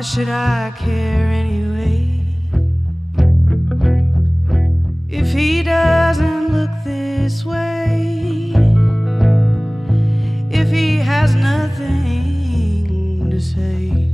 should I care anyway? If he doesn't look this way, if he has nothing to say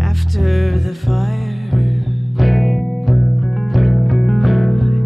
after the fire,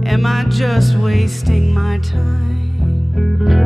am I just wasting my time?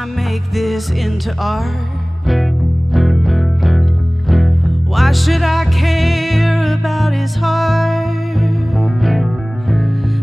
I make this into art? Why should I care about his heart?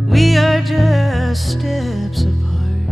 We are just steps apart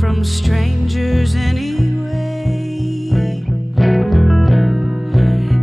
from strangers anyway.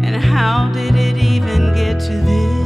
And how did it even get to this?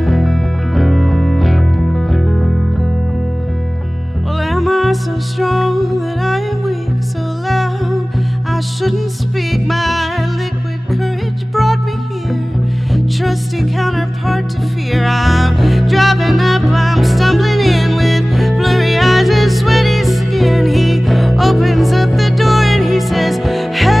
Shouldn't speak. My liquid courage brought me here. Trusty counterpart to fear. I'm driving up, I'm stumbling in with blurry eyes and sweaty skin. He opens up the door and he says, Hey.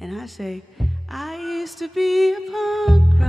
And I say, I used to be a punk